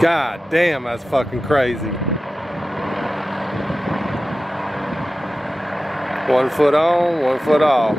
God damn, that's fucking crazy. One foot on, one foot off.